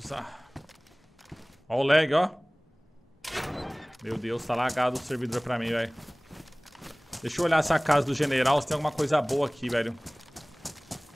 Deus. Ah. Ó o lag, ó. Meu Deus, tá lagado o servidor pra mim, velho. Deixa eu olhar essa casa do general, se tem alguma coisa boa aqui, velho.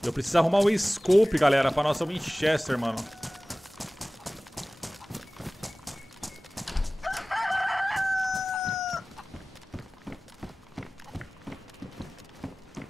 Eu preciso arrumar o scope, galera, pra nossa Winchester, mano.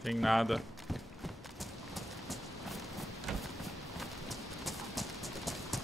Tem nada.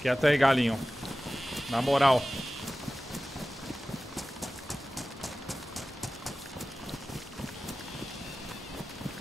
Quieta aí, galinho. Na moral.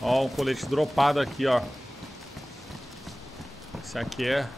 Ó, um colete dropado aqui, ó. Esse aqui é...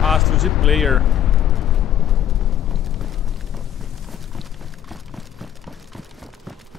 Rastro de player.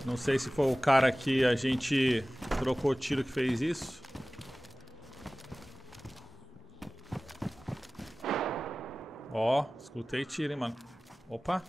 Não sei se foi o cara que a gente trocou tiro que fez isso. Ó, escutei tiro, hein, mano. Opa.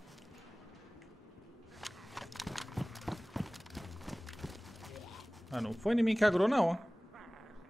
Ah, não foi em mim que agrou, não.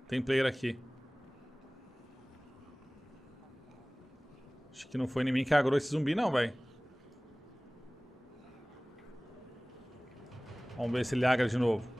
Tem player aqui. Acho que não foi em mim que agrou esse zumbi, não, velho. Vamos ver se ele agra de novo.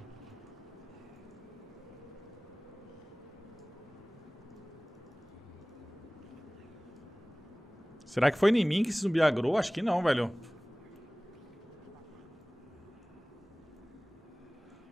Será que foi em mim que esse zumbi agrou? Acho que não, velho.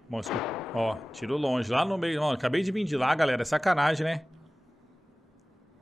Mostra. Ó, tiro longe. Lá no meio. Ó, acabei de vir de lá, galera. É sacanagem, né?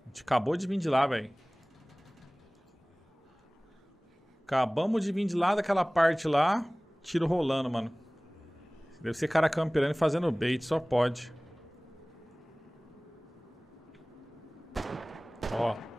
A gente acabou de vir de lá, velho. Acabamos de vir de lá daquela parte lá. Tiro rolando, mano. Deve ser cara camperando e fazendo bait. Só pode. Ó.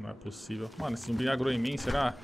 Não é possível. Mano, esse zumbi agrou em mim, será?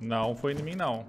Não, foi em mim não.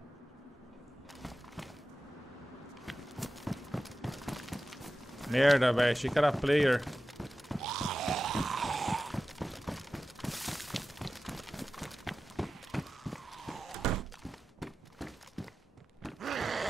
Merda, velho. Achei que era player.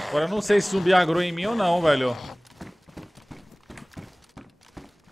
Agora eu não sei se zumbi agrou em mim ou não, velho.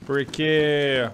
Porque...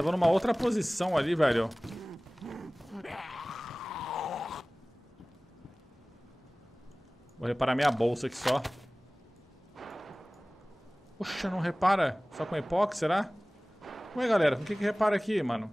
Tava numa outra posição ali, velho. Vou reparar minha bolsa aqui só. Poxa, não repara? Só com epox, será? Ué, galera, com o que que repara aqui, mano?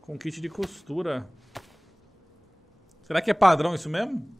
Com kit de costura. Será que é padrão isso mesmo?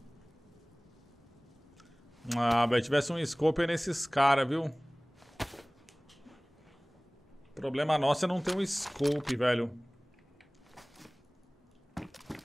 Ah, velho, tivesse um scope nesses caras, viu? Problema nosso é não ter um scope, velho.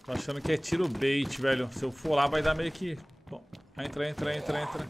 Tô achando que é tiro bait, velho. Se eu for lá, vai dar meio que... Bom, entra, entra, entra, entra.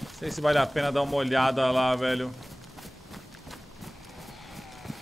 Não sei se vale a pena dar uma olhada lá, velho.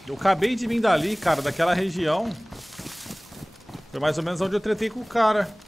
Eu acabei de vir dali, cara, daquela região. Foi mais ou menos onde eu tretei com o cara.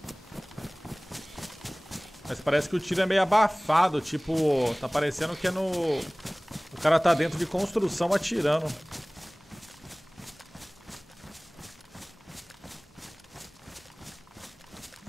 Mas parece que o tiro é meio abafado, tipo, tá parecendo que é no... O cara tá dentro de construção atirando.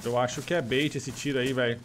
Eu acho que é bait esse tiro aí, velho.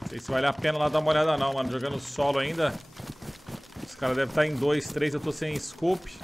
Não sei se vale a pena lá dar uma olhada não, mano. Jogando solo ainda. Os caras devem estar em 2, 3, eu tô sem scope.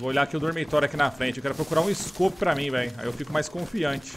Vou olhar aqui o dormitório aqui na frente. Eu quero procurar um scope pra mim, velho. Aí eu fico mais confiante.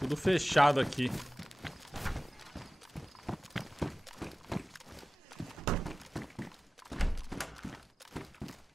Tudo fechado aqui.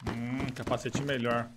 Hum, capacete melhor.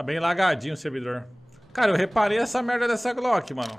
Tá bem lagadinho o servidor. Cara, eu reparei essa merda dessa Glock, mano.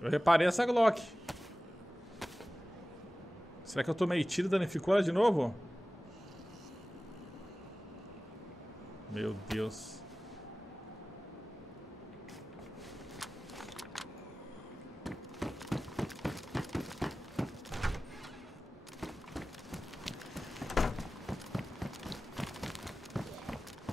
Eu reparei essa Glock. Será que eu tomei tiro e danificou ela de novo? Meu Deus.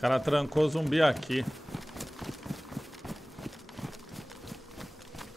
Os caras trancou zumbi aqui.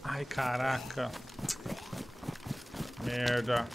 Ai, caraca. Merda.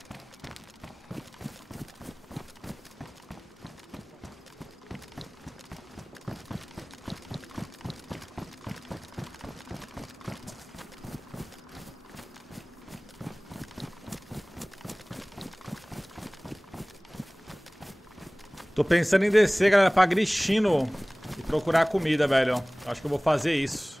Tô pensando em descer, galera, pra Gristino e procurar comida, velho. Acho que eu vou fazer isso.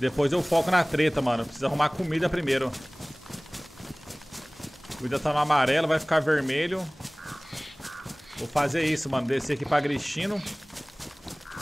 Depois eu foco na treta, mano. Preciso arrumar comida primeiro. Comida tá no amarelo, vai ficar vermelho. Vou fazer isso, mano. Descer aqui pra Gristino.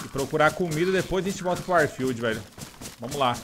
E procurar comida. Depois a gente volta pro Warfield, velho. Vamos lá.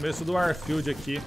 Começo do Warfield aqui.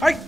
Ai!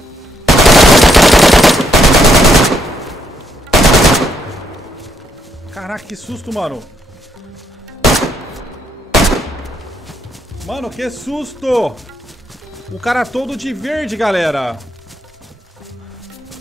Caraca, que susto, mano. Mano, que susto! O cara todo de verde, galera.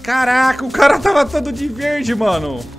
Caraca, o cara tava todo de verde, mano.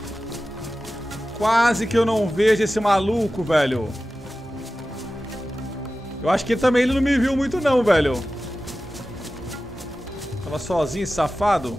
Quase que eu não vejo esse maluco, velho. Eu acho que também ele não me viu muito não, velho. Tava sozinho, safado.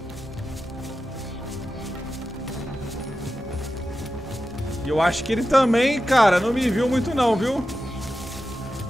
E eu acho que ele também, cara, não me viu muito não, viu?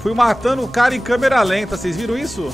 Fui matando o cara em câmera lenta, vocês viram isso?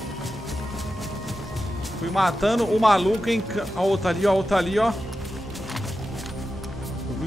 Fui matando o maluco em... A outra ali, ó, a outra ali, ó.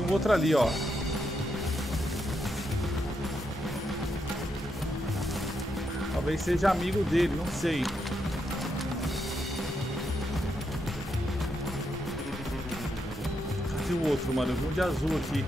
Um outro ali, ó. Talvez seja amigo dele, não sei. Cadê o outro, mano? Eu vi um de azul aqui.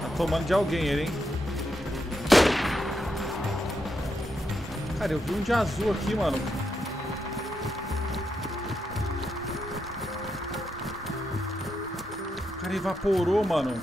Tá tomando de alguém ele, hein? Cara, eu vi um de azul aqui, mano. O cara evaporou, mano.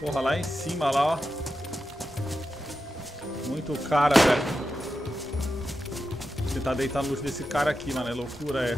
Porra, lá em cima, lá, ó. Muito cara, velho. Tentar deitar no luxo desse cara aqui, mano. É loucura, é.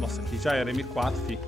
Nossa, aqui já era. M4, fi.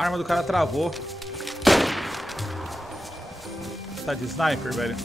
A arma do cara travou. Tá de sniper, velho.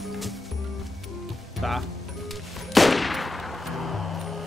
Tá.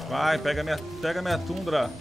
Vai, pega minha, pega minha tundra.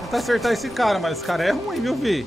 Tentar acertar esse cara, mas esse cara é ruim, viu, Vi?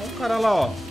Olha o cara lá, ó.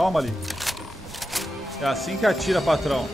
Calma ali. É assim que atira, patrão.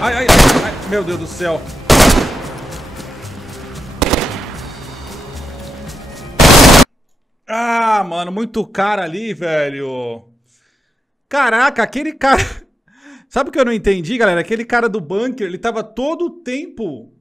Ai, ai, ai. Meu Deus do céu. Ah, mano, muito cara ali, velho. Caraca, aquele cara... Sabe o que eu não entendi, galera? Aquele cara do bunker, ele tava todo o tempo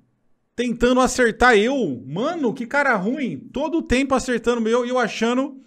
tentando acertar eu. Mano, que cara ruim. Todo o tempo acertando meu e eu achando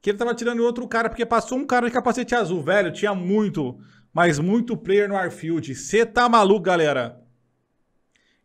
que ele tava tirando outro cara, porque passou um cara de capacete azul. Velho, tinha muito, mas muito player no Arfield. Você tá maluco, galera.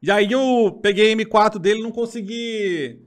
E aí eu peguei a M4 dele não consegui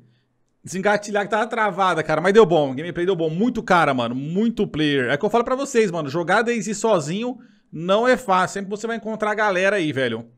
desengatilhar que tava travada, cara. Mas deu bom, gameplay deu bom. Muito cara, mano. Muito player. É que eu falo pra vocês, mano. Jogar Daisy sozinho não é fácil. Sempre você vai encontrar a galera aí, velho.